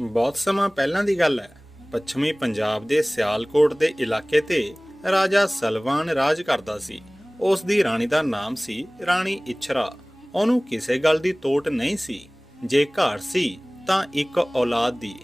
ਬਹੁਤ ਸਮਾਂ ਪਹਿਲਾਂ ਦੀ ਗੱਲ ਹੈ। ਪੱਛਮੀ ਪੰਜਾਬ ਦੇ ਸਿਆਲਕੋਟ ਦੇ ਇਲਾਕੇ ਤੇ ਰਾਜਾ ਸਲਵਾਨ ਰਾਜ ਕਰਦਾ ਸੀ। ਉਸ ਦੀ ਰਾਣੀ ਦਾ ਨਾਮ ਸੀ ਰਾਣੀ ਇਛਰਾ। ਉਹਨੂੰ ਕਿਸੇ ਗੱਲ ਦੀ ਤੋਟ ਨਹੀਂ ਸੀ। ਜੇ ਘਰ ਸੀ ਤਾਂ ਇੱਕ ਔਲਾਦ ਦੀ।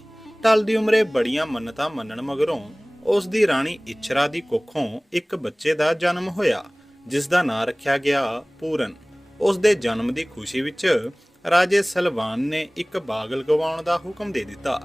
ਟਲਦੀ ਉਮਰੇ ਬੜੀਆਂ ਮੰਨਤਾਂ ਮੰਨਣ ਮਗਰੋਂ ਉਸ ਦੀ ਰਾਣੀ ਇਛਰਾ ਦੀ ਕੁੱਖੋਂ ਇੱਕ ਬੱਚੇ ਦਾ ਜਨਮ ਹੋਇਆ, ਜਿਸ ਦਾ ਨਾਂ ਰੱਖਿਆ ਗਿਆ ਪੂਰਨ। ਉਸ ਦੇ ਜਨਮ ਦੀ ਖੁਸ਼ੀ ਵਿੱਚ ਰਾਜੇ ਸਲਵਾਨ ਨੇ ਇੱਕ ਬਾਗ ਲਗਵਾਉਣ ਦਾ ਹੁਕਮ ਦੇ ਦਿੱਤਾ।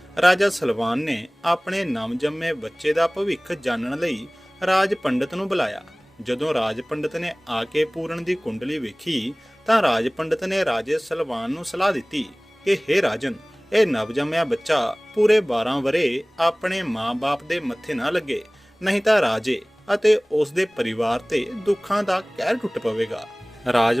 ਰਾਜਾ ਸਲਵਾਨ ਨੇ ਆਪਣੇ ਨਵਜੰਮੇ ਬੱਚੇ ਦਾ ਭਵਿੱਖ ਜਾਣਨ ਲਈ ਰਾਜ ਪੰਡਤ ਨੂੰ ਬੁਲਾਇਆ। ਜਦੋਂ ਰਾਜ ਪੰਡਤ ਨੇ ਆ ਕੇ ਪੂਰਨ ਦੀ ਕੁੰਡਲੀ ਵੇਖੀ, ਤਾਂ ਰਾਜ ਪੰਡਤ ਨੇ ਰਾਜੇ ਸਲਵਾਨ ਨੂੰ ਸਲਾਹ ਦਿੱਤੀ ਕਿ हे ਰਾਜਨ, ਇਹ ਨਵਜੰਮਿਆ ਬੱਚਾ ਪੂਰੇ 12 ਵਰੇ ਆਪਣੇ ਮਾਂ-ਬਾਪ ਦੇ ਮੱਥੇ ਨਾ ਲੱਗੇ, ਨਹੀਂ ਤਾਂ ਰਾਜੇ ਅਤੇ ਉਸ ਦੇ ਪਰਿਵਾਰ ਤੇ ਦੁੱਖਾਂ ਦਾ ਕਹਿਰ ਟੁੱਟ ਪਵੇਗਾ। ਰਾਜ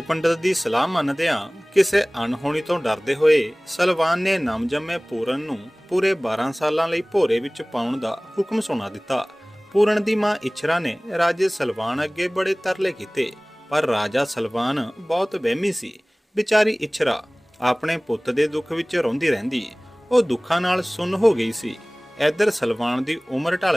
ਪੰਡਤ ਦੀ ਸਲਾਹ ਮੰਨਦਿਆਂ ਕਿਸੇ ਅਣਹੋਣੀ ਤੋਂ ਡਰਦੇ ਹੋਏ ਸਲਵਾਨ ਨੇ ਨਵਜੰਮੇ ਪੂਰਨ ਨੂੰ ਪੂਰੇ 12 ਸਾਲਾਂ ਲਈ ਭੋਰੇ ਵਿੱਚ ਪਾਉਣ ਦਾ ਹੁਕਮ ਸੁਣਾ ਦਿੱਤਾ। ਪੂਰਨ ਦੀ ਮਾਂ ਇਛਰਾ ਨੇ ਰਾਜੇ ਸਲਵਾਨ ਅੱਗੇ ਬੜੇ ਤਰਲੇ ਕੀਤੇ, ਪਰ ਰਾਜਾ ਸਲਵਾਨ ਬਹੁਤ ਵਹਿਮੀ ਸੀ। ਵਿਚਾਰੀ ਇਛਰਾ ਆਪਣੇ ਪੁੱਤ ਦੇ ਦੁੱਖ ਵਿੱਚ ਰੋਂਦੀ ਰਹਿੰਦੀ, ਉਹ ਦੁੱਖਾਂ ਨਾਲ ਸੁੰਨ ਹੋ ਗਈ ਸੀ। ਇੱਧਰ ਸਲਵਾਨ ਦੀ ਉਮਰ ਢਲ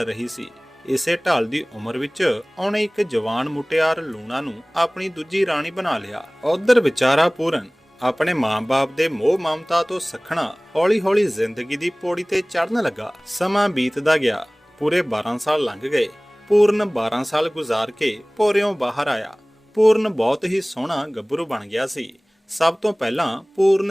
ਰਹੀ ਸੀ। ਇਸੇ ਢਾਲ ਦੀ ਉਮਰ ਵਿੱਚ ਉਹਨੇ ਇੱਕ ਜਵਾਨ ਮੁਟਿਆਰ ਲੂਣਾ ਨੂੰ ਆਪਣੀ ਦੂਜੀ ਰਾਣੀ ਬਣਾ ਲਿਆ। ਉਧਰ ਵਿਚਾਰਾ ਪੂਰਨ ਆਪਣੇ ਮਾਂ-ਬਾਪ ਦੇ ਮੋਹ ਮਮਤਾ ਤੋਂ ਸਖਣਾ ਹੌਲੀ-ਹੌਲੀ ਜ਼ਿੰਦਗੀ ਦੀ ਪੌੜੀ ਤੇ ਚੜ੍ਹਨ ਲੱਗਾ। ਸਮਾਂ ਬੀਤਦਾ ਗਿਆ। ਪੂਰੇ 12 ਸਾਲ ਲੰਘ ਗਏ। ਪੂਰਨ 12 ਸਾਲ ਗੁਜ਼ਾਰ ਕੇ ਭੋਰਿਓਂ ਬਾਹਰ ਆਇਆ। ਪੂਰਨ ਬਹੁਤ ਹੀ ਸੋਹਣਾ ਗੱਭਰੂ ਬਣ ਗਿਆ ਸੀ। ਸਭ ਤੋਂ ਪਹਿਲਾਂ ਪੂਰਨ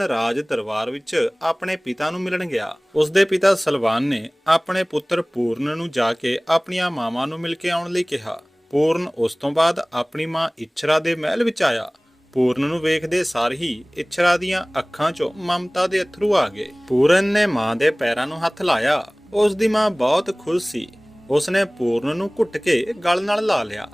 ਰਾਜ ਦਰਬਾਰ ਵਿੱਚ ਆਪਣੇ ਪਿਤਾ ਨੂੰ ਮਿਲਣ ਗਿਆ। ਉਸ ਦੇ ਪਿਤਾ ਸਲਵਾਨ ਨੇ ਆਪਣੇ ਪੁੱਤਰ ਪੂਰਨ ਨੂੰ ਜਾ ਕੇ ਆਪਣੀਆਂ ਮਾਵਾਂ ਨੂੰ ਮਿਲ ਕੇ ਆਉਣ ਲਈ ਕਿਹਾ। ਪੂਰਨ ਉਸ ਤੋਂ ਬਾਅਦ ਆਪਣੀ ਮਾਂ ਇਛਰਾ ਦੇ ਮਹਿਲ ਵਿੱਚ ਆਇਆ। ਪੂਰਨ ਨੂੰ ਵੇਖਦੇ ਸਾਰ ਹੀ ਇਛਰਾ ਦੀਆਂ ਅੱਖਾਂ 'ਚੋਂ ਮਮਤਾ ਦੇ ਅਥਰੂ ਆ ਗਏ। ਪੂਰਨ ਨੇ ਮਾਂ ਦੇ ਪੈਰਾਂ ਨੂੰ ਹੱਥ ਲਾਇਆ। ਉਸ ਦੀ ਮਾਂ ਬਹੁਤ ਖੁਸ਼ ਸੀ। ਉਸਨੇ ਪੂਰਨ ਨੂੰ ਘੁੱਟ ਕੇ ਗਲ ਨਾਲ ਲਾ ਲਿਆ।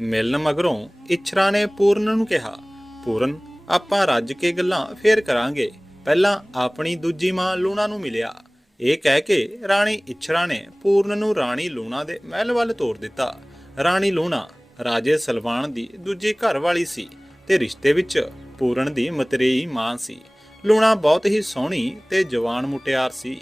ਮਿਲਣ ਮਗਰੋਂ ਇਛਰਾ ਨੇ ਪੂਰਨ ਨੂੰ ਕਿਹਾ, ਪੂਰਨ ਆਪਾਂ ਰੱਜ ਕੇ ਗੱਲਾਂ ਫੇਰ ਕਰਾਂਗੇ। ਪਹਿਲਾਂ ਆਪਣੀ ਦੂਜੀ ਮਾਂ ਲੂਣਾ ਨੂੰ ਮਿਲਿਆ। ਇਹ ਕਹਿ ਕੇ ਰਾਣੀ ਇਛਰਾ ਨੇ ਪੂਰਨ ਨੂੰ ਰਾਣੀ ਲੂਣਾ ਦੇ ਮਹਿਲ ਵੱਲ ਤੋਰ ਦਿੱਤਾ। ਰਾਣੀ ਲੂਣਾ ਰਾਜੇ ਸਲਵਾਨ ਦੀ ਦੂਜੀ ਘਰ ਵਾਲੀ ਸੀ ਤੇ ਰਿਸ਼ਤੇ ਵਿੱਚ ਪੂਰਨ ਦੀ ਮਤਰੇਈ ਮਾਂ ਸੀ। ਲੂਣਾ ਬਹੁਤ ਹੀ ਸੋਹਣੀ ਤੇ ਜਵਾਨ ਮੁਟਿਆਰ ਸੀ।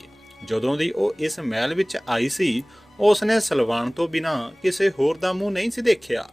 ਜਦੋਂ ਦੀ ਉਹ ਇਸ ਮਹਿਲ ਵਿੱਚ ਆਈ ਸੀ ਉਸ ਨੇ ਸਲਵਾਨ ਤੋਂ ਬਿਨਾਂ ਕਿਸੇ ਹੋਰ ਦਾ ਮੂੰਹ ਨਹੀਂ ਸੀ ਦੇਖਿਆ।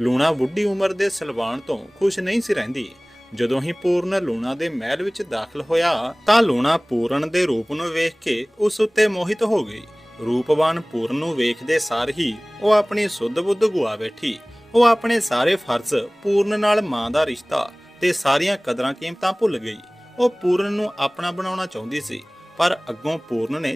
ਲੂਣਾ ਬੁੱਢੀ ਉਮਰ ਦੇ ਸਲਵਾਨ ਤੋਂ ਖੁਸ਼ ਨਹੀਂ ਸੀ ਰਹਿੰਦੀ। ਜਦੋਂ ਹੀ ਪੂਰਨ ਲੂਣਾ ਦੇ ਮਹਿਲ ਵਿੱਚ ਦਾਖਲ ਹੋਇਆ, ਤਾਂ ਲੂਣਾ ਪੂਰਨ ਦੇ ਰੂਪ ਨੂੰ ਵੇਖ ਕੇ ਉਸ ਉੱਤੇ ਮੋਹਿਤ ਹੋ ਗਈ। ਰੂਪਵਾਨ ਪੂਰਨ ਨੂੰ ਵੇਖਦੇ ਸਾਰ ਹੀ ਉਹ ਆਪਣੀ ਸੁੱਧ ਬੁੱਧ ਗੁਆ ਬੈਠੀ। ਉਹ ਆਪਣੇ ਸਾਰੇ ਫਰਜ਼ ਪੂਰਨ ਨਾਲ ਮਾਂ ਦਾ ਰਿਸ਼ਤਾ ਤੇ ਸਾਰੀਆਂ ਕਦਰਾਂ ਕੀਮਤਾਂ ਭੁੱਲ ਗਈ। ਉਹ ਪੂਰਨ ਨੂੰ ਆਪਣਾ ਬਣਾਉਣਾ ਚਾਹੁੰਦੀ ਸੀ, ਪਰ ਅੱਗੋਂ ਪੂਰਨ ਨੇ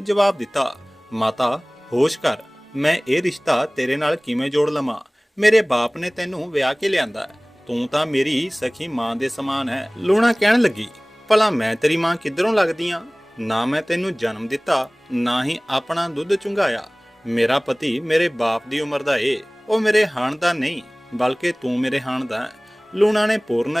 ਜਵਾਬ ਦਿੱਤਾ, ਮਾਤਾ, ਹੋਸ਼ ਕਰ। ਮੈਂ ਇਹ ਰਿਸ਼ਤਾ ਤੇਰੇ ਨਾਲ ਕਿਵੇਂ ਜੋੜ ਲਵਾਂ? ਮੇਰੇ ਬਾਪ ਨੇ ਤੈਨੂੰ ਵਿਆਹ ਕੇ ਲਿਆਂਦਾ ਹੈ। ਤੂੰ ਤਾਂ ਮੇਰੀ ਸਖੀ ਮਾਂ ਦੇ ਸਮਾਨ ਹੈ। ਲੂਣਾ ਕਹਿਣ ਲੱਗੀ, ਭਲਾ ਮੈਂ ਤੇਰੀ ਮਾਂ ਕਿੱਧਰੋਂ ਲੱਗਦੀ ਆ ਨਾ ਮੈਂ ਤੈਨੂੰ ਜਨਮ ਦਿੱਤਾ, ਨਾ ਹੀ ਆਪਣਾ ਦੁੱਧ ਚੁੰਘਾਇਆ। ਮੇਰਾ ਪਤੀ ਮੇਰੇ ਬਾਪ ਦੀ ਉਮਰ ਦਾ ਏ, ਉਹ ਮੇਰੇ ਹਾਣ ਦਾ ਨਹੀਂ, ਬਲਕਿ ਤੂੰ ਮੇਰੇ ਹਾਣ ਦਾ ਲੂਣਾ ਨੇ ਪੂਰਨ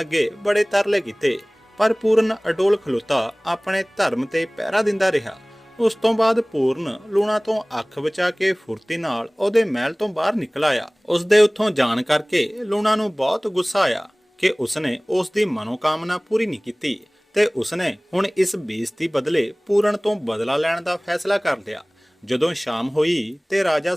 ਅੱਗੇ ਬੜੇ ਤਰਲੇ ਕੀਤੇ, ਪਰ ਪੂਰਨ ਅਡੋਲ ਖਲੋਤਾ ਆਪਣੇ ਧਰਮ ਤੇ ਪਹਿਰਾ ਦਿੰਦਾ ਰਿਹਾ। ਉਸ ਤੋਂ ਬਾਅਦ ਪੂਰਨ ਲੂਣਾ ਤੋਂ ਅੱਖ ਬਚਾ ਕੇ ਫੁਰਤੀ ਨਾਲ ਉਹਦੇ ਮਹਿਲ ਤੋਂ ਬਾਹਰ ਨਿਕਲ ਆਇਆ। ਉਸ ਦੇ ਉੱਥੋਂ ਜਾਣ ਕਰਕੇ ਲੂਣਾ ਨੂੰ ਬਹੁਤ ਗੁੱਸਾ ਆਇਆ ਕਿ ਉਸਨੇ ਉਸ ਦੀ ਮਨੋਕਾਮਨਾ ਪੂਰੀ ਨਹੀਂ ਕੀਤੀ ਤੇ ਉਸਨੇ ਹੁਣ ਇਸ ਬੇਇੱਜ਼ਤੀ ਬਦਲੇ ਪੂਰਨ ਤੋਂ ਬਦਲਾ ਲੈਣ ਦਾ ਫੈਸਲਾ ਕਰ ਲਿਆ। ਜਦੋਂ ਸ਼ਾਮ ਹੋਈ ਤੇ ਰਾਜਾ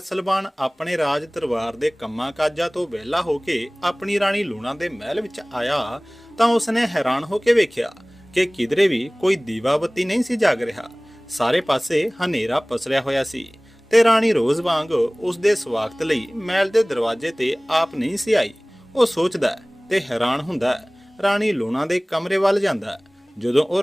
ਸਲਵਾਨ ਆਪਣੇ ਰਾਜ ਦਰਬਾਰ ਦੇ ਕੰਮਾਂ ਕਾਜਾਂ ਤੋਂ ਵਿਹਲਾ ਹੋ ਕੇ ਆਪਣੀ ਰਾਣੀ ਲੂਣਾ ਦੇ ਮਹਿਲ ਵਿੱਚ ਆਇਆ ਤਾਂ ਉਸਨੇ ਹੈਰਾਨ ਹੋ ਕੇ ਵੇਖਿਆ ਕਿ ਕਿਧਰੇ ਵੀ ਕੋਈ ਦੀਵਾ ਬੱਤੀ ਨਹੀਂ ਸੀ ਜਾਗ ਰਿਹਾ। ਸਾਰੇ ਪਾਸੇ ਹਨੇਰਾ ਪਸਰਿਆ ਹੋਇਆ ਸੀ ਤੇ ਰਾਣੀ ਰੋਜ਼ ਵਾਂਗ ਉਸ ਦੇ ਸਵਾਗਤ ਲਈ ਮਹਿਲ ਦੇ ਦਰਵਾਜ਼ੇ ਤੇ ਆਪ ਨਹੀਂ ਸੀ ਆਈ। ਉਹ ਸੋਚਦਾ ਤੇ ਹੈਰਾਨ ਹੁੰਦਾ ਹੈ। ਰਾਣੀ ਲੂਣਾ ਦੇ ਕਮਰੇ ਵੱਲ ਜਾਂਦਾ ਜਦੋਂ ਉਹ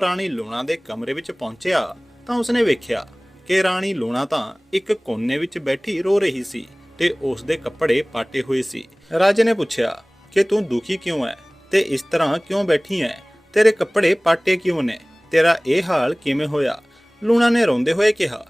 ਰਾਣੀ ਲੂਣਾ ਦੇ ਕਮਰੇ ਵਿੱਚ ਪਹੁੰਚਿਆ ਤਾਂ ਉਸਨੇ ਵੇਖਿਆ ਕਿ ਰਾਣੀ ਲੂਣਾ ਤਾਂ ਇੱਕ ਕੋਨੇ ਵਿੱਚ ਬੈਠੀ ਰੋ ਰਹੀ ਸੀ ਤੇ ਉਸ ਦੇ ਕੱਪੜੇ ਪਾਟੇ ਹੋਏ ਸੀ। ਰਾਜੇ ਨੇ ਪੁੱਛਿਆ, ਕਿ ਤੂੰ ਦੁਖੀ ਕਿਉਂ ਹੈ ਤੇ ਇਸ ਤਰ੍ਹਾਂ ਕਿਉਂ ਬੈਠੀ ਹੈ? ਤੇਰੇ ਕੱਪੜੇ ਪਾਟੇ ਕਿਉਂ ਨੇ? ਤੇਰਾ ਇਹ ਹਾਲ ਕਿਵੇਂ ਹੋਇਆ? ਲੂਣਾ ਨੇ ਰੋਂਦੇ ਹੋਏ ਕਿਹਾ,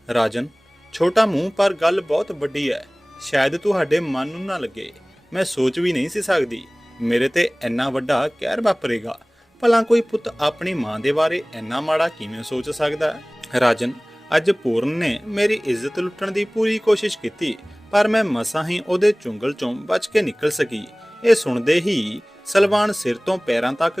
ਰਾਜਨ, ਛੋਟਾ ਮੂੰਹ ਪਰ ਗੱਲ ਬਹੁਤ ਵੱਡੀ ਹੈ ਸ਼ਾਇਦ ਤੁਹਾਡੇ ਮਨ ਨੂੰ ਨਾ ਲੱਗੇ। ਮੈਂ ਸੋਚ ਵੀ ਨਹੀਂ ਸੀ ਸਕਦੀ। ਮੇਰੇ ਤੇ ਇੰਨਾ ਵੱਡਾ ਕਹਿਰ ਵਾਪਰੇਗਾ। ਭਲਾ ਕੋਈ ਪੁੱਤ ਆਪਣੀ ਮਾਂ ਦੇ ਬਾਰੇ ਇੰਨਾ ਮਾੜਾ ਕਿਵੇਂ ਸੋਚ ਸਕਦਾ ਰਾਜਨ, ਅੱਜ ਪੂਰਨ ਨੇ ਮੇਰੀ ਇੱਜ਼ਤ ਲੁੱਟਣ ਦੀ ਪੂਰੀ ਕੋਸ਼ਿਸ਼ ਕੀਤੀ, ਪਰ ਮੈਂ ਮਸਾਂ ਹੀ ਉਹਦੇ ਚੁੰਗਲ ਚੋਂ ਬਚ ਕੇ ਨਿਕਲ ਸਕੀ। ਇਹ ਸੁਣਦੇ ਹੀ ਸਲਵਾਨ ਸਿਰ ਤੋਂ ਪੈਰਾਂ ਤੱਕ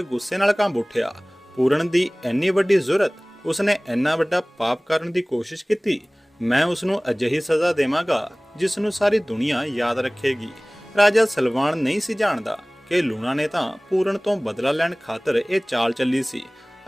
ਗੁੱਸੇ ਨਾਲ ਕੰਬ ਉੱਠਿਆ। ਪੂਰਨ ਦੀ ਇੰਨੀ ਵੱਡੀ ਜ਼ੁਰਤ ਉਸਨੇ ਇੰਨਾ ਵੱਡਾ ਪਾਪ ਕਰਨ ਦੀ ਕੋਸ਼ਿਸ਼ ਕੀਤੀ, ਮੈਂ ਉਸ ਨੂੰ ਅਜਿਹੀ ਸਜ਼ਾ ਦੇਵਾਂਗਾ, ਜਿਸ ਨੂੰ ਸਾਰੀ ਦੁਨੀਆ ਯਾਦ ਰੱਖੇਗੀ। ਰਾਜਾ ਸਲਵਾਨ ਨਹੀਂ ਸੀ ਜਾਣਦਾ ਕਿ ਲੂਣਾ ਨੇ ਤਾਂ ਪੂਰਨ ਤੋਂ ਬਦਲਾ ਲੈਣ ਖਾਤਰ ਇਹ ਚਾਲ ਚੱਲੀ ਸੀ।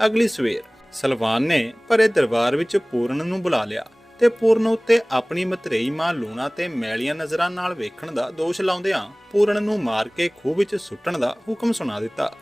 ਅਗਲੀ ਸਵੇਰ ਸਲਵਾਨ ਨੇ ਭਰੇ ਦਰਬਾਰ ਵਿੱਚ ਪੂਰਨ ਨੂੰ ਬੁਲਾ ਲਿਆ ਤੇ ਪੂਰਨ ਉੱਤੇ ਆਪਣੀ ਮਤਰੇਈ ਮਾਂ ਲੂਣਾ ਤੇ ਮੈਲੀਆਂ ਨਜ਼ਰਾਂ ਨਾਲ ਵੇਖਣ ਦਾ ਦੋਸ਼ ਲਾਉਂਦਿਆਂ ਪੂਰਨ ਨੂੰ ਮਾਰ ਕੇ ਖੂਹ ਵਿੱਚ ਸੁੱਟਣ ਦਾ ਹੁਕਮ ਸੁਣਾ ਦਿੱਤਾ।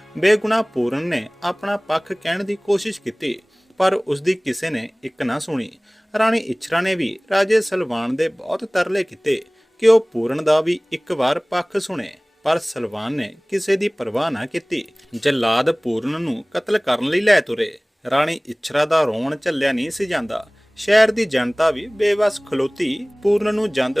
ਬੇਗੁਨਾਹ ਪੂਰਨ ਨੇ ਆਪਣਾ ਪੱਖ ਕਹਿਣ ਦੀ ਕੋਸ਼ਿਸ਼ ਕੀਤੀ ਪਰ ਉਸ ਦੀ ਕਿਸੇ ਨੇ ਇੱਕ ਨਾ ਸੁਣੀ। ਰਾਣੀ ਇਛਰਾ ਨੇ ਵੀ ਰਾਜੇ ਸਲਵਾਨ ਦੇ ਬਹੁਤ ਤਰਲੇ ਕੀਤੇ ਕਿ ਉਹ ਪੂਰਨ ਦਾ ਵੀ ਇੱਕ ਵਾਰ ਪੱਖ ਸੁਣੇ, ਪਰ ਸਲਵਾਨ ਨੇ ਕਿਸੇ ਦੀ ਪਰਵਾਹ ਨਾ ਕੀਤੀ। ਜਲਾਦ ਪੂਰਨ ਨੂੰ ਕਤਲ ਕਰਨ ਲਈ ਲੈ ਤੁਰੇ। ਰਾਣੀ ਇਛਰਾ ਦਾ ਰੋਣ ਝੱਲਿਆ ਨਹੀਂ ਸੀ ਜਾਂਦਾ। ਸ਼ਹਿਰ ਦੀ ਜਨਤਾ ਵੀ ਬੇਵਸ ਖਲੋਤੀ ਪੂਰਨ ਨੂੰ ਜਾਂਦੇ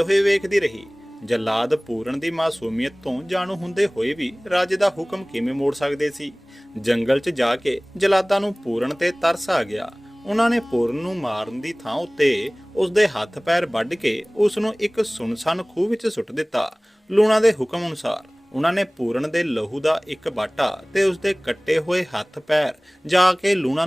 ਹੋਏ ਵੇਖਦੀ ਰਹੀ। ਜਲਾਦ ਪੂਰਨ ਦੀ ਮਾਸੂਮੀਅਤ ਤੋਂ ਜਾਣੂ ਹੁੰਦੇ ਹੋਏ ਵੀ ਰਾਜੇ ਦਾ ਹੁਕਮ ਕਿਵੇਂ ਮੋੜ ਸਕਦੇ ਸੀ? ਜੰਗਲ 'ਚ ਜਾ ਕੇ ਜਲਾਦਾਂ ਨੂੰ ਪੂਰਨ ਤੇ ਤਰਸ ਆ ਗਿਆ। ਉਹਨਾਂ ਨੇ ਪੂਰਨ ਨੂੰ ਮਾਰਨ ਦੀ ਥਾਂ ਉੱਤੇ ਉਸ ਦੇ ਹੱਥ ਪੈਰ ਵੱਢ ਕੇ ਉਸ ਨੂੰ ਇੱਕ ਸੁਨਸਾਨ ਖੂਹ ਵਿੱਚ ਸੁੱਟ ਦਿੱਤਾ। ਲੂਣਾ ਦੇ ਹੁਕਮ ਅਨੁਸਾਰ ਉਹਨਾਂ ਨੇ ਪੂਰਨ ਦੇ ਲਹੂ ਦਾ ਇੱਕ ਬਾਟਾ ਤੇ ਉਸ ਦੇ ਕੱਟੇ ਹੋਏ ਹੱਥ ਪੈਰ ਜਾ ਕੇ ਲੂਣਾ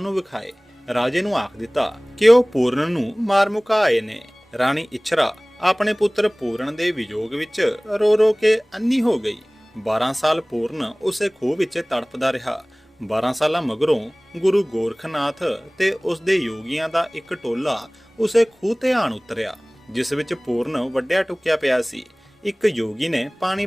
ਨੂੰ ਵਿਖਾਏ। ਰਾਜੇ ਨੂੰ ਆਖ ਦਿੱਤਾ ਕਿ ਉਹ ਪੂਰਨ ਨੂੰ ਮਾਰ ਮੁਕਾਏ ਨੇ। ਰਾਣੀ ਇਛਰਾ ਆਪਣੇ ਪੁੱਤਰ ਪੂਰਨ ਦੇ ਵਿਯੋਗ ਵਿੱਚ ਰੋ ਰੋ ਕੇ ਅੰਨੀ ਹੋ ਗਈ। 12 ਸਾਲ ਪੂਰਨ ਉਸੇ ਖੂਹ ਵਿੱਚ ਤੜਪਦਾ ਰਿਹਾ। 12 ਸਾਲਾਂ ਮਗਰੋਂ ਗੁਰੂ ਗੋਰਖਨਾਥ ਤੇ ਉਸ ਦੇ ਯੋਗੀਆਂ ਦਾ ਇੱਕ ਟੋਲਾ ਉਸੇ ਖੂਹ ਤੇ ਆਣ ਉਤਰਿਆ, ਜਿਸ ਵਿੱਚ ਪੂਰਨ ਵੱਡਿਆ ਟੁੱਕਿਆ ਪਿਆ ਸੀ। ਇੱਕ ਯੋਗੀ ਨੇ ਪਾਣੀ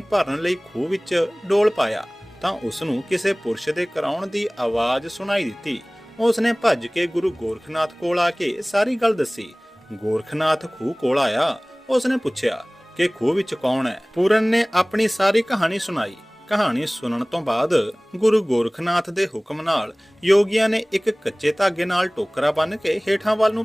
ਭਰਨ ਲਈ ਖੂਹ ਵਿੱਚ ਡੋਲ ਪਾਇਆ, ਤਾਂ ਉਸ ਨੂੰ ਕਿਸੇ ਪੁਰਸ਼ ਦੇ ਕਰਾਉਣ ਦੀ ਆਵਾਜ਼ ਸੁਣਾਈ ਦਿੱਤੀ। ਉਸ ਨੇ ਭੱਜ ਕੇ ਗੁਰੂ ਗੋਰਖਨਾਥ ਕੋਲ ਆ ਕੇ ਸਾਰੀ ਗੱਲ ਦੱਸੀ। ਗੋਰਖਨਾਥ ਖੂਹ ਕੋਲ ਆਇਆ ਉਸ ਨੇ ਪੁੱਛਿਆ ਕਿ ਖੂਹ ਵਿੱਚ ਕੌਣ ਹੈ? ਪੂਰਨ ਨੇ ਆਪਣੀ ਸਾਰੀ ਕਹਾਣੀ ਸੁਣਾਈ। ਕਹਾਣੀ ਸੁਣਨ ਤੋਂ ਬਾਅਦ ਗੁਰੂ ਗੋਰਖਨਾਥ ਦੇ ਹੁਕਮ ਨਾਲ ਯੋਗੀਆਂ ਨੇ ਇੱਕ ਕੱਚੇ ਧਾਗੇ ਨਾਲ ਟੋਕਰਾ ਬੰਨ੍ਹ ਕੇ ਹੇਠਾਂ ਵੱਲ ਨੂੰ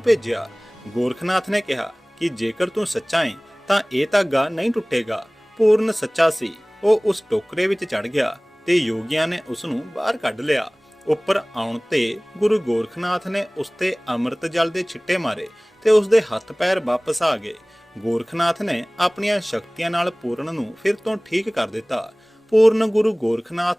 ਭੇਜਿਆ। ਗੋਰਖਨਾਥ ਨੇ ਕਿਹਾ ਕਿ ਜੇਕਰ ਤੂੰ ਸੱਚਾ ਹੈ ਤਾਂ ਇਹ ਧਾਗਾ ਨਹੀਂ ਟੁੱਟੇਗਾ। ਪੂਰਨ ਸੱਚਾ ਸੀ। ਉਹ ਉਸ ਟੋਕਰੇ ਵਿੱਚ ਚੜ ਗਿਆ ਤੇ ਯੋਗੀਆਂ ਨੇ ਉਸ ਨੂੰ ਬਾਹਰ ਕੱਢ ਲਿਆ। ਉੱਪਰ ਆਉਣ ਤੇ ਗੁਰੂ ਗੋਰਖਨਾਥ ਨੇ ਉਸ ਤੇ ਅੰਮ੍ਰਿਤ ਜਲ ਦੇ ਛਿੱਟੇ ਮਾਰੇ ਤੇ ਉਸ ਦੇ ਹੱਥ ਪੈਰ ਵਾਪਸ ਆ ਗਏ। ਗੋਰਖਨਾਥ ਨੇ ਆਪਣੀਆਂ ਸ਼ਕਤੀਆਂ ਨਾਲ ਪੂਰਨ ਨੂੰ ਫਿਰ ਤੋਂ ਠੀਕ ਕਰ ਦਿੱਤਾ। ਪੂਰਨ ਗੁਰੂ ਗੋਰਖਨਾਥ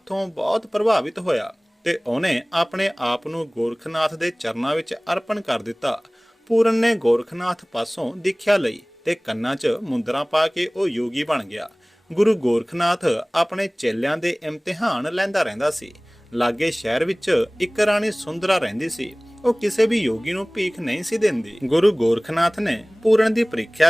ਤੋਂ ਬਹੁਤ ਪ੍ਰਭਾਵਿਤ ਹੋਇਆ ਤੇ ਉਹਨੇ ਆਪਣੇ ਆਪ ਨੂੰ ਗੋਰਖਨਾਥ ਦੇ ਚਰਨਾਂ ਵਿੱਚ ਅਰਪਣ ਕਰ ਦਿੱਤਾ। ਪੂਰਨ ਨੇ ਗੋਰਖਨਾਥ ਪਾਸੋਂ ਦੀਖਿਆ ਲਈ ਤੇ ਕੰਨਾਂ 'ਚ ਮੁੰਦਰਾਂ ਪਾ ਕੇ ਉਹ ਯੋਗੀ ਬਣ ਗਿਆ। ਗੁਰੂ ਗੋਰਖਨਾਥ ਆਪਣੇ ਚੇਲਿਆਂ ਦੇ ਇਮਤਿਹਾਨ ਲੈਂਦਾ ਰਹਿੰਦਾ ਸੀ। ਲਾਗੇ ਸ਼ਹਿਰ ਵਿੱਚ ਇੱਕ ਰਾਣੀ ਸੁੰਦਰਾ ਰਹਿੰਦੀ ਸੀ। ਉਹ ਕਿਸੇ ਵੀ ਯੋਗੀ ਨੂੰ ਭੀਖ ਨਹੀਂ ਸੀ ਦਿੰਦੀ। ਗੁਰੂ ਗੋਰਖਨਾਥ ਨੇ ਪੂਰਨ ਦੀ ਪ੍ਰੀਖਿਆ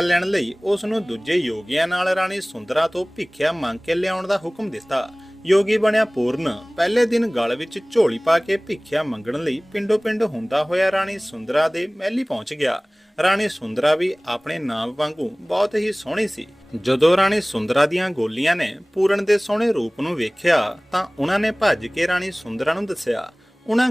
ਲੈਣ ਲਈ ਉਸ ਨੂੰ ਦੂਜੇ ਯੋਗੀਆਂ ਨਾਲ ਰਾਣੀ ਸੁੰਦਰਾ ਤੋਂ ਭੀਖਿਆ ਮੰਗ ਕੇ ਲਿਆਉਣ ਦਾ ਹੁਕਮ ਦਿੱਤਾ। ਯੋਗੀ ਬਣਿਆ ਪੂਰਨ। ਪਹਿਲੇ ਦਿਨ ਗਲ ਵਿੱਚ ਝੋਲੀ ਪਾ ਕੇ ਭਿੱਖਿਆ ਮੰਗਣ ਲਈ ਪਿੰਡੋ ਪਿੰਡ ਹੁੰਦਾ ਹੋਇਆ ਰਾਣੀ ਸੁੰਦਰਾ ਦੇ ਮਹਿਲੀ ਪਹੁੰਚ ਗਿਆ। ਰਾਣੀ ਸੁੰਦਰਾ ਵੀ ਆਪਣੇ ਨਾਮ ਵਾਂਗੂ ਬਹੁਤ ਹੀ ਸੋਹਣੀ ਸੀ। ਜਦੋਂ ਰਾਣੀ ਸੁੰਦਰਾ ਦੀਆਂ ਗੋਲੀਆਂ ਨੇ ਪੂਰਨ ਦੇ ਸੋਹਣੇ ਰੂਪ ਨੂੰ ਵੇਖਿਆ ਤਾਂ ਉਹਨਾਂ ਨੇ ਭੱਜ ਕੇ ਰਾਣੀ ਸੁੰਦਰਾ ਨੂੰ ਦੱਸਿਆ ਉਹਨਾਂ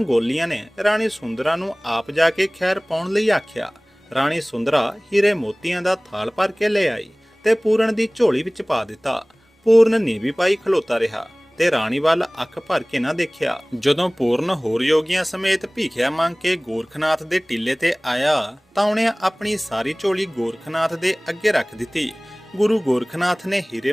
ਗੋਲੀਆਂ ਨੇ ਰਾਣੀ ਸੁੰਦਰਾ ਨੂੰ ਆਪ ਜਾ ਕੇ ਖੈਰ ਪਾਉਣ ਲਈ ਆਖਿਆ। ਰਾਣੀ ਸੁੰਦਰਾ ਹੀਰੇ ਮੋਤੀਆਂ ਦਾ ਥਾਲ ਭਰ ਕੇ ਲੈ ਆਈ ਤੇ ਪੂਰਨ ਦੀ ਝੋਲੀ ਵਿੱਚ ਪਾ ਦਿੱਤਾ। ਪੂਰਨ ਨੀਵੀਂ ਪਾਈ ਖਲੋਤਾ ਰਿਹਾ ਤੇ ਰਾਣੀ ਵੱਲ ਅੱਖ ਭਰ ਕੇ ਨਾ ਦੇਖਿਆ। ਜਦੋਂ ਪੂਰਨ ਹੋਰ ਯੋਗੀਆਂ ਸਮੇਤ ਭੀਖਿਆ ਮੰਗ ਕੇ ਗੋਰਖਨਾਥ ਦੇ ਟਿੱਲੇ ਤੇ ਆਇਆ ਤਾਂ ਉਹਨੇ ਆਪਣੀ ਸਾਰੀ ਝੋਲੀ ਗੋਰਖਨਾਥ ਦੇ ਅੱਗੇ ਰੱਖ ਦਿੱਤੀ। ਗੁਰੂ ਗੋਰਖਨਾਥ ਨੇ ਹੀਰੇ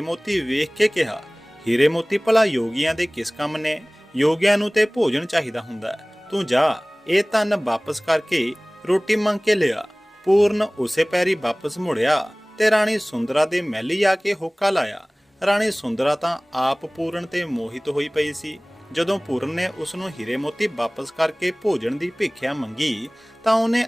ਮੋਤੀ ਵੇਖ ਕੇ ਕਿਹਾ, ਹੀਰੇ ਮੋਤੀ ਭਲਾ ਯੋਗੀਆਂ ਦੇ ਕਿਸ ਕੰਮ ਨੇ? ਯੋਗਿਆਂ ਨੂੰ ਤੇ ਭੋਜਨ ਚਾਹੀਦਾ ਹੁੰਦਾ ਤੂੰ ਜਾ, ਇਹ ਧਨ ਵਾਪਸ ਕਰਕੇ ਰੋਟੀ ਮੰਗ ਕੇ ਲਿਆ। ਪੂਰਨ ਉਸੇ ਪੈਰੀ ਵਾਪਸ ਮੁੜਿਆ ਤੇ ਰਾਣੀ ਸੁੰਦਰਾ ਦੇ ਮਹਿਲੀ ਆ ਕੇ ਹੋਕਾ ਲਾਇਆ। ਰਾਣੀ ਸੁੰਦਰਾ ਤਾਂ ਆਪ ਪੂਰਨ ਤੇ ਮੋਹਿਤ ਹੋਈ ਪਈ ਸੀ। ਜਦੋਂ ਪੂਰਨ ਨੇ ਉਸ ਨੂੰ ਹੀਰੇ ਮੋਤੀ ਵਾਪਸ ਕਰਕੇ ਭੋਜਨ ਦੀ ਭਿੱਖਿਆ ਮੰਗੀ, ਤਾਂ ਉਹਨੇ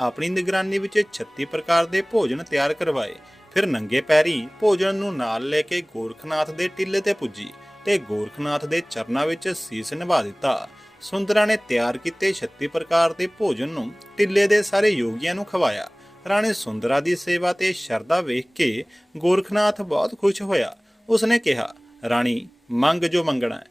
ਆਪਣੀ ਨਿਗਰਾਨੀ ਵਿੱਚ 36 ਪ੍ਰਕਾਰ ਦੇ ਭੋਜਨ ਤਿਆਰ ਕਰਵਾਏ। ਫਿਰ ਨੰਗੇ ਪੈਰੀ ਭੋਜਨ ਨੂੰ ਨਾਲ ਲੈ ਕੇ ਗੋਰਖਨਾਥ ਦੇ ਟਿੱਲੇ ਤੇ ਪੁੱਜੀ। ਤੇ ਗੋਰਖਨਾਥ ਦੇ ਚਰਨਾਂ ਵਿੱਚ ਸੀਸ ਨਿਭਾ ਦਿੱਤਾ। ਸੁੰਦਰਾ ਨੇ ਤਿਆਰ ਕੀਤੇ 36 ਪ੍ਰਕਾਰ ਦੇ ਭੋਜਨ ਨੂੰ ਟਿੱਲੇ ਦੇ ਸਾਰੇ ਯੋਗੀਆਂ ਨੂੰ ਖਵਾਇਆ। ਰਾਣੀ ਸੁੰਦਰਾ ਦੀ ਸੇਵਾ ਤੇ ਸ਼ਰਧਾ ਵੇਖ ਕੇ ਗੋਰਖਨਾਥ ਬਹੁਤ ਖੁਸ਼ ਹੋਇਆ। ਉਸਨੇ ਕਿਹਾ, ਰਾਣੀ, ਮੰਗ ਜੋ ਮੰਗਣਾ ਹੈ,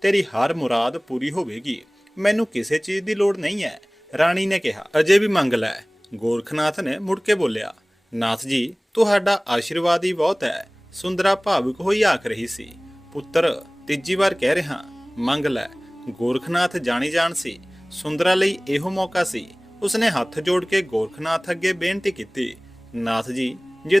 ਤੇਰੀ ਹਰ ਮੁਰਾਦ ਪੂਰੀ ਹੋਵੇਗੀ। ਮੈਨੂੰ ਕਿਸੇ ਚੀਜ਼ ਦੀ ਲੋੜ ਨਹੀਂ ਹੈ। ਰਾਣੀ ਨੇ ਕਿਹਾ, ਅਜੇ ਵੀ ਮੰਗ ਲੈ। ਗੋਰਖਨਾਥ ਨੇ ਮੁੜ ਕੇ ਬੋਲਿਆ, ਨਾਥ ਜੀ, ਤੁਹਾਡਾ ਆਸ਼ੀਰਵਾਦ ਹੀ ਬਹੁਤ ਹੈ। ਸੁੰਦਰਾ ਭਾਵੁਕ ਹੋਈ ਆਖ ਰਹੀ ਸੀ, ਪੁੱਤਰ ਤੀਜੀ ਵਾਰ ਕਹਿ ਰਿਹਾ, ਮੰਗ ਲੈ, ਗੋਰਖਨਾਥ ਜਾਣੀ ਜਾਣ ਸੀ, ਸੁੰਦਰਾ ਲਈ ਇਹੋ ਮੌਕਾ ਸੀ। ਉਸਨੇ ਹੱਥ ਜੋੜ ਕੇ ਗੋਰਖਨਾਥ ਅੱਗੇ ਬੇਨਤੀ ਕੀਤੀ, ਨਾਥ ਜੀ, ਜੇ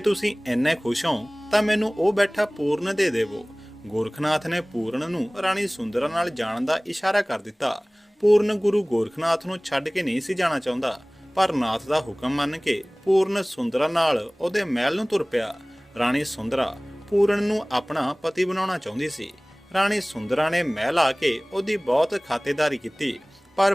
ਤੁਸੀਂ ਇੰਨੇ ਖੁਸ਼ ਹੋ, ਤਾਂ ਮੈਨੂੰ ਉਹ ਬੈਠਾ ਪੂਰਨ ਦੇ ਦੇਵੋ। ਗੋਰਖਨਾਥ ਨੇ ਪੂਰਨ ਨੂੰ ਰਾਣੀ ਸੁੰਦਰਾ ਨਾਲ ਜਾਣ ਦਾ ਇਸ਼ਾਰਾ ਕਰ ਦਿੱਤਾ। ਪੂਰਨ ਗੁਰੂ ਗੋਰਖਨਾਥ ਨੂੰ ਛੱਡ ਕੇ ਨਹੀਂ ਸੀ ਜਾਣਾ ਚਾਹੁੰਦਾ, ਪਰ ਨਾਥ ਦਾ ਹੁਕਮ ਮੰਨ ਕੇ ਪੂਰਨ ਸੁੰਦਰਾ ਨਾਲ ਉਹਦੇ ਮਹਿਲ ਨੂੰ ਤੁਰ ਪਿਆ। ਰਾਣੀ ਸੁੰਦਰਾ ਪੂਰਨ ਨੂੰ ਆਪਣਾ ਪਤੀ ਬਣਾਉਣਾ ਚਾਹੁੰਦੀ ਸੀ। ਰਾਣੀ ਸੁੰਦਰਾ ਨੇ ਮਹਿਲ ਆ ਕੇ ਉਹਦੀ ਬਹੁਤ ਖਾਤੇਦਾਰੀ ਕੀਤੀ, ਪਰ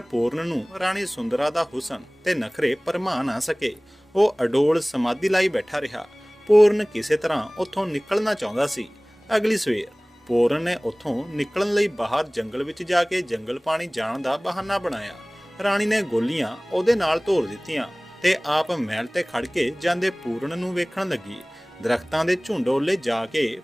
ਪੂਰਨ ਨੂੰ ਰਾਣੀ ਸੁੰਦਰਾ ਦਾ ਹੁਸਨ ਤੇ ਨਖਰੇ ਪਰਮਾ ਨਾ ਸਕੇ। ਉਹ ਅਡੋਲ ਸਮਾਧੀ ਲਈ ਬੈਠਾ ਰਿਹਾ। ਪੂਰਨ ਕਿਸੇ ਤਰ੍ਹਾਂ ਉੱਥੋਂ ਨਿਕਲਣਾ ਚਾਹੁੰਦਾ ਸੀ। ਅਗਲੀ ਸਵੇਰ, ਪੂਰਨ ਨੇ ਉੱਥੋਂ ਨਿਕਲਣ ਲਈ ਬਾਹਰ ਜੰਗਲ ਵਿੱਚ ਜਾ ਕੇ ਜੰਗਲ ਪਾਣੀ ਜਾਣ ਦਾ ਬਹਾਨਾ ਬਣਾਇਆ। ਰਾਣੀ ਨੇ ਗੋਲੀਆਂ ਉਹਦੇ ਨਾਲ ਧੋਲ ਦਿੱਤੀਆਂ ਤੇ ਆਪ ਮਹਿਲ ਤੇ ਖੜ ਕੇ ਜਾਂਦੇ ਪੂਰਨ ਨੂੰ ਵੇਖਣ ਲੱਗੀ। ਦਰਖਤਾਂ ਦੇ ਝੁੰਡ ਓਲੇ ਜਾ ਕੇ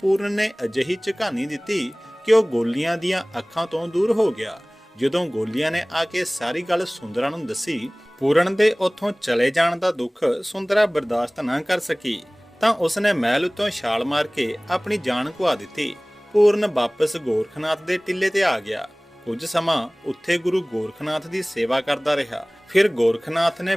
ਪੂਰਨ ਨੇ ਅਜਿਹੀ ਝਕਾਨੀ ਦਿੱਤੀ ਕਿ ਉਹ ਗੋਲੀਆਂ ਦੀਆਂ ਅੱਖਾਂ ਤੋਂ ਦੂਰ ਹੋ ਗਿਆ? ਜਦੋਂ ਗੋਲੀਆਂ ਨੇ ਆ ਕੇ ਸਾਰੀ ਗੱਲ ਸੁੰਦਰਾ ਨੂੰ ਦੱਸੀ, ਪੂਰਨ ਦੇ ਉੱਥੋਂ ਚਲੇ ਜਾਣ ਦਾ ਦੁੱਖ ਸੁੰਦਰਾ ਬਰਦਾਸ਼ਤ ਨਾ ਕਰ ਸਕੀ, ਤਾਂ ਉਸਨੇ ਮਹਿਲ ਉੱਤੋਂ ਛਾਲ ਮਾਰ ਕੇ ਆਪਣੀ ਜਾਨ ਗਵਾ ਦਿੱਤੀ। ਪੂਰਨ ਵਾਪਸ ਗੋਰਖਨਾਥ ਦੇ ਟਿੱਲੇ ਤੇ ਆ ਗਿਆ। ਕੁਝ ਸਮਾਂ ਉੱਥੇ ਗੁਰੂ ਗੋਰਖਨਾਥ ਦੀ ਸੇਵਾ ਕਰਦਾ ਰਿਹਾ। ਫਿਰ ਗੋਰਖਨਾਥ ਨੇ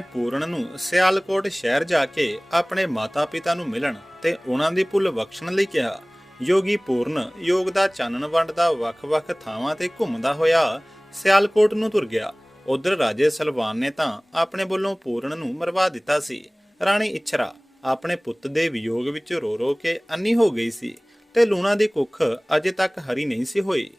ਪੂਰਨ ਨੂੰ ਸਿਆਲਕੋਟ ਸ਼ਹਿਰ ਜਾ ਕੇ ਆਪਣੇ ਮਾਤਾ-ਪਿਤਾ ਨੂੰ ਮਿਲਣ ਤੇ ਉਹਨਾਂ ਦੀ ਭੁੱਲ ਬਖਸ਼ਣ ਲਈ ਕਿਹਾ। ਯੋਗੀ ਪੂਰਨ ਯੋਗ ਦਾ ਚਾਨਣ ਵੰਡਦਾ ਵੱਖ-ਵੱਖ ਥਾਵਾਂ ਤੇ ਘੁੰਮਦਾ ਹੋਇਆ ਸਿਆਲਕੋਟ ਨੂੰ ਤੁਰ ਗਿਆ। ਉਧਰ ਰਾਜੇ ਸਲਵਾਨ ਨੇ ਤਾਂ ਆਪਣੇ ਵੱਲੋਂ ਪੂਰਨ ਨੂੰ ਮਰਵਾ ਦਿੱਤਾ ਸੀ। ਰਾਣੀ ਇਛਰਾ ਆਪਣੇ ਪੁੱਤ ਦੇ ਵਿਯੋਗ ਵਿੱਚ ਰੋ ਰੋ ਕੇ ਅੰਨੀ ਹੋ ਗਈ ਸੀ ਤੇ ਲੂਣਾ ਦੀ ਕੁੱਖ ਅਜੇ ਤੱਕ ਹਰੀ ਨਹੀਂ ਸੀ ਹੋਈ।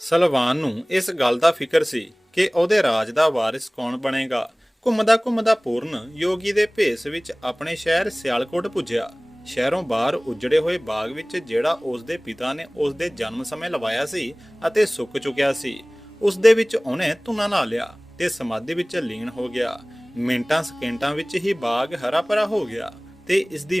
ਸਲਵਾਨ ਨੂੰ ਇਸ ਗੱਲ ਦਾ ਫਿਕਰ ਸੀ ਕਿ ਉਹਦੇ ਰਾਜ ਦਾ ਵਾਰਿਸ ਕੌਣ ਬਣੇਗਾ। ਘੁੰਮਦਾ ਘੁੰਮਦਾ ਪੂਰਨ ਯੋਗੀ ਦੇ ਭੇਸ ਵਿੱਚ ਆਪਣੇ ਸ਼ਹਿਰ ਸਿਆਲਕੋਟ ਪੁੱਜਿਆ। ਸ਼ਹਿਰੋਂ ਬਾਹਰ ਉਜੜੇ ਹੋਏ ਬਾਗ ਵਿੱਚ ਜਿਹੜਾ ਉਸ ਦੇ ਪਿਤਾ ਨੇ ਉਸ ਦੇ ਜਨਮ ਸਮੇਂ ਲਵਾਇਆ ਸੀ ਅਤੇ ਸੁੱਕ ਚੁੱਕਿਆ ਸੀ। ਉਸ ਦੇ ਵਿੱਚ ਉਹਨੇ ਧੁਨਾ ਲਾ ਲਿਆ ਤੇ ਸਮਾਧੀ ਵਿੱਚ ਲੀਨ ਹੋ ਗਿਆ। ਮਿੰਟਾਂ ਸਕਿੰਟਾਂ ਵਿੱਚ ਹੀ ਬਾਗ ਹਰਾ ਭਰਾ ਹੋ ਗਿਆ ਤੇ ਇਸ ਦੀ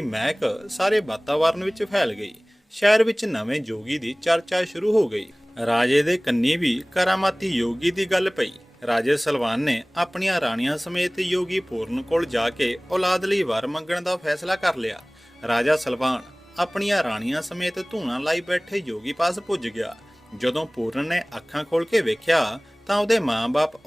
ਮਹਿਕ ਸਾਰੇ ਵਾਤਾਵਰਣ ਵਿੱਚ ਫੈਲ ਗਈ। ਸ਼ਹਿਰ ਵਿੱਚ ਨਵੇਂ ਜੋਗੀ ਦੀ ਚਰਚਾ ਸ਼ੁਰੂ ਹੋ ਗਈ। ਰਾਜੇ ਦੇ ਕੰਨੀ ਵੀ ਕਰਾਮਾਤੀ ਯੋਗੀ ਦੀ ਗੱਲ ਪਈ। ਰਾਜੇ ਸਲਵਾਨ ਨੇ ਆਪਣੀਆਂ ਰਾਣੀਆਂ ਸਮੇਤ ਯੋਗੀ ਪੂਰਨ ਕੋਲ ਜਾ ਕੇ ਔਲਾਦ ਲਈ ਵਰ ਮੰਗਣ ਦਾ ਫੈਸਲਾ ਕਰ ਲਿਆ। ਰਾਜਾ ਸਲਵਾਨ ਆਪਣੀਆਂ ਰਾਣੀਆਂ ਸਮੇਤ ਧੂਣਾ ਲਾਈ ਬੈਠੇ ਯੋਗੀ ਪਾਸ ਪੁੱਜ ਗਿਆ। ਜਦੋਂ ਪੂਰਨ ਨੇ ਅੱਖਾਂ ਖੋਲ ਕੇ ਵੇਖਿਆ ਤਾਂ ਉਹਦੇ ਮਾਂ-ਬਾਪ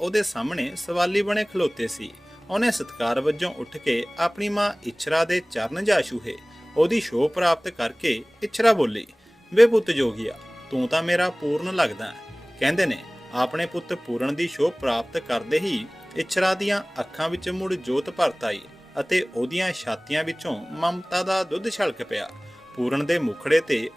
ਉਹਦੇ ਸਾਹਮਣੇ ਸਵਾਲੀ ਬਣੇ ਖਲੋਤੇ ਸੀ। ਉਹਨੇ ਸਤਕਾਰ ਵਜੋਂ ਉੱਠ ਕੇ ਆਪਣੀ ਮਾਂ ਇਛਰਾ ਦੇ ਚਰਨ ਜਾ ਛੂਹੇ। ਉਹਦੀ ਸ਼ੋਭ ਪ੍ਰਾਪਤ ਕਰਕੇ ਇਛਰਾ ਬੋਲੀ, ਵੇ ਪੁੱਤ ਜੋਗੀਆ, ਤੂੰ ਤਾਂ ਮੇਰਾ ਪੂਰਨ ਲੱਗਦਾ ਕਹਿੰਦੇ ਨੇ, ਆਪਣੇ ਪੁੱਤ ਪੂਰਨ ਦੀ ਸ਼ੋਭ ਪ੍ਰਾਪਤ ਕਰਦੇ ਹੀ ਇਛਰਾ ਦੀਆਂ ਅੱਖਾਂ ਵਿੱਚ ਮੁੜ ਜੋਤ ਭਰਤ ਆਈ। ਅਤੇ ਉਹਦੀਆਂ ਛਾਤੀਆਂ ਵਿੱਚੋਂ ਮਮਤਾ ਦਾ ਦੁੱਧ ਛਲਕ ਪਿਆ। ਪੂਰਨ ਦੇ ਮੁਖੜੇ ਤੇ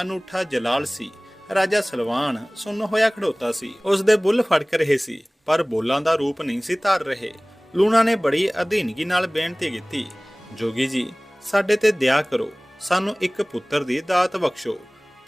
ਅਨੂਠਾ ਜਲਾਲ ਸੀ। ਰਾਜਾ ਸਲਵਾਨ ਸੁੰਨ ਹੋਇਆ ਖੜੋਤਾ ਸੀ। ਉਸ ਦੇ ਬੁੱਲ ਫੜਕ ਰਹੇ ਸੀ, ਪਰ ਬੋਲਾਂ ਦਾ ਰੂਪ ਨਹੀਂ ਸੀ ਧਾਰ ਰਹੇ। ਲੂਣਾ ਨੇ ਬੜੀ ਅਧੀਨਗੀ ਨਾਲ ਬੇਨਤੀ ਕੀਤੀ, ਜੋਗੀ ਜੀ, ਸਾਡੇ ਤੇ ਦਇਆ ਕਰੋ। ਸਾਨੂੰ ਇੱਕ ਪੁੱਤਰ ਦੀ ਦਾਤ ਬਖਸ਼ੋ।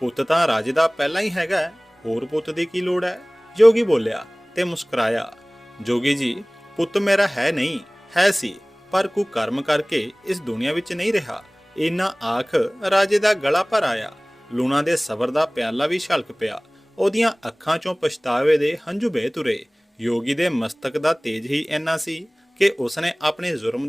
ਪੁੱਤ ਤਾਂ ਰਾਜੇ ਦਾ ਪਹਿਲਾਂ ਹੀ ਹੈਗਾ ਹੋਰ ਪੁੱਤ ਦੀ ਕੀ ਲੋੜ ਹੈ? ਜੋਗੀ ਬੋਲਿਆ ਤੇ ਮੁਸਕਰਾਇਆ, ਜੋਗੀ ਜੀ, ਪੁੱਤ ਮੇਰਾ ਹੈ ਨਹੀਂ, ਹੈ ਸੀ। ਪਰ ਕੋ ਕਰਮ ਕਰਕੇ ਇਸ ਦੁਨੀਆ ਵਿੱਚ ਨਹੀਂ ਰਿਹਾ। ਇਨਾ ਆਖ ਰਾਜੇ ਦਾ ਗਲਾ ਭਰ ਆਇਆ। ਲੂਣਾ ਦੇ ਸਬਰ ਦਾ ਪਿਆਲਾ ਵੀ ਛਲਕ ਪਿਆ। ਉਹਦੀਆਂ ਅੱਖਾਂ ਚੋਂ ਪਛਤਾਵੇ ਦੇ ਹੰਝੂ ਬਹਿ ਤੁਰੇ। ਯੋਗੀ ਦੇ ਮਸਤਕ ਦਾ ਤੇਜ ਹੀ ਇੰਨਾ ਸੀ ਕਿ ਉਸਨੇ ਆਪਣੇ ਜ਼ੁਰਮ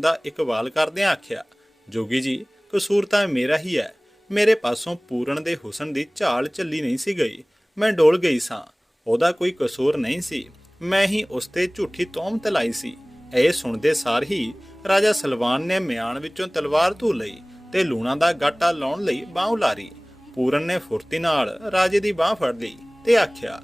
ਦਾ ਇਕਵਾਲ ਕਰਦਿਆਂ ਆਖਿਆ, ਜੋਗੀ ਜੀ, ਕਸੂਰ ਤਾਂ ਮੇਰਾ ਹੀ ਹੈ। ਮੇਰੇ ਪਾਸੋਂ ਪੂਰਨ ਦੇ ਹੁਸਨ ਦੀ ਝਾਲ ਚੱਲੀ ਨਹੀਂ ਸੀ ਗਈ। ਮੈਂ ਡੋਲ ਗਈ ਸਾਂ। ਉਹਦਾ ਕੋਈ ਕਸੂਰ ਨਹੀਂ ਸੀ। ਮੈਂ ਹੀ ਉਸ ਤੇ ਝੂਠੀ ਤੌਮਤ ਲਾਈ ਸੀ। ਇਹ ਸੁਣਦੇ ਸਾਰ ਹੀ ਰਾਜਾ ਸਲਵਾਨ ਨੇ ਮਿਆਨ ਵਿੱਚੋਂ ਤਲਵਾਰ ਧੂ ਲਈ ਤੇ ਲੂਣਾ ਦਾ ਗਾਟਾ ਲਾਉਣ ਲਈ ਬਾਹ ਉਲਾਰੀ। ਪੂਰਨ ਨੇ ਫੁਰਤੀ ਨਾਲ ਰਾਜੇ ਦੀ ਬਾਹ ਫੜ ਲਈ ਤੇ ਆਖਿਆ,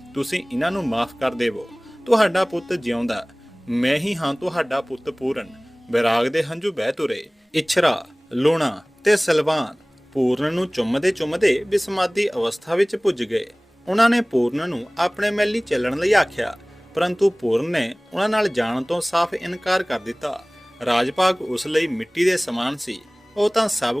ਤੁਸੀਂ ਇਹਨਾਂ ਨੂੰ ਮਾਫ ਕਰ ਦੇਵੋ। ਤੁਹਾਡਾ ਪੁੱਤ ਜਿਉਂਦਾ। ਮੈਂ ਹੀ ਹਾਂ ਤੁਹਾਡਾ ਪੁੱਤ ਪੂਰਨ। ਵਿਰਾਗ ਦੇ ਹੰਝੂ ਬਹਿ ਤੁਰੇ। ਇਛਰਾ, ਲੂਣਾ ਤੇ ਸਲਵਾਨ ਪੂਰਨ ਨੂੰ ਚੁੰਮਦੇ ਚੁੰਮਦੇ ਬਿਸਮਾਦੀ ਅਵਸਥਾ ਵਿੱਚ ਪੁੱਜ ਗਏ। ਉਹਨਾਂ ਨੇ ਪੂਰਨ ਨੂੰ ਆਪਣੇ ਮਹਿਲੀ ਚੱਲਣ ਲਈ ਆਖਿਆ ਪਰੰਤੂ ਪੂਰਨ ਨੇ ਉਹਨਾਂ ਨਾਲ ਜਾਣ ਤੋਂ ਸਾਫ਼ ਇਨਕਾਰ ਕਰ ਦਿੱਤਾ। ਰਾਜਪਾਗ ਉਸ ਲਈ ਮਿੱਟੀ ਦੇ ਸਮਾਨ ਸੀ। ਉਹ ਤਾਂ ਸਭ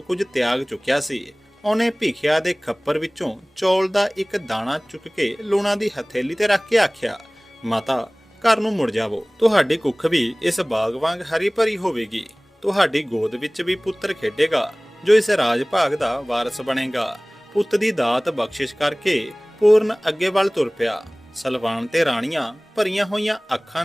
ਕੁਝ ਤਿਆਗ ਚੁੱਕਿਆ ਸੀ। ਉਹਨੇ ਭਿਖਿਆ ਦੇ ਖੱਪਰ ਵਿੱਚੋਂ ਚੌਲ ਦਾ ਇੱਕ ਦਾਣਾ ਚੁੱਕ ਕੇ ਲੂਣਾ ਦੀ ਹਥੇਲੀ ਤੇ ਰੱਖ ਕੇ ਆਖਿਆ, ਮਾਤਾ, ਘਰ ਨੂੰ ਮੁੜ ਜਾਵੋ। ਤੁਹਾਡੀ ਕੁੱਖ ਵੀ ਇਸ ਬਾਗ ਵਾਂਗ ਹਰੀ ਭਰੀ ਹੋਵੇਗੀ। ਤੁਹਾਡੀ ਗੋਦ ਵਿੱਚ ਵੀ ਪੁੱਤਰ ਖੇਡੇਗਾ, ਜੋ ਇਸ ਰਾਜ ਭਾਗ ਦਾ ਵਾਰਸ ਬਣੇਗਾ। ਪੁੱਤ ਦੀ ਦਾਤ ਬਖਸ਼ਿਸ਼ ਕਰਕੇ ਪੂਰਨ ਅੱਗੇ ਵੱਲ ਤੁਰ ਪਿਆ। ਸਲਵਾਨ ਤੇ ਰਾਣੀਆਂ ਭਰੀਆਂ ਹੋਈਆਂ ਅੱਖਾਂ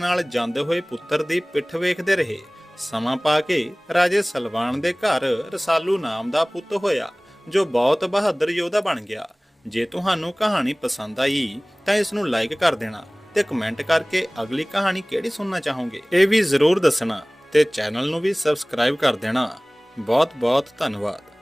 ਨਾਲ ਜਾਂਦੇ ਹੋਏ ਪੁੱਤਰ ਦੀ ਪਿੱਠ ਵੇਖਦੇ ਰਹੇ। ਸਮਾਂ ਪਾ ਕੇ ਰਾਜੇ ਸਲਵਾਨ ਦੇ ਘਰ ਰਸਾਲੂ ਨਾਮ ਦਾ ਪੁੱਤ ਹੋਇਆ, ਜੋ ਬਹੁਤ ਬਹਾਦਰ ਯੋਧਾ ਬਣ ਗਿਆ। ਜੇ ਤੁਹਾਨੂੰ ਕਹਾਣੀ ਪਸੰਦ ਆਈ, ਤਾਂ ਇਸ ਨੂੰ ਲਾਈਕ ਕਰ ਦੇਣਾ ਤੇ ਕਮੈਂਟ ਕਰਕੇ ਅਗਲੀ ਕਹਾਣੀ ਕਿਹੜੀ ਸੁਣਨਾ ਚਾਹੋਗੇ, ਇਹ ਵੀ ਜ਼ਰੂਰ ਦੱਸਣਾ ਤੇ ਚੈਨਲ ਨੂੰ ਵੀ ਸਬਸਕ੍ਰਾਈਬ ਕਰ ਦੇਣਾ। ਬਹੁਤ ਬਹੁਤ ਧੰਨਵਾਦ।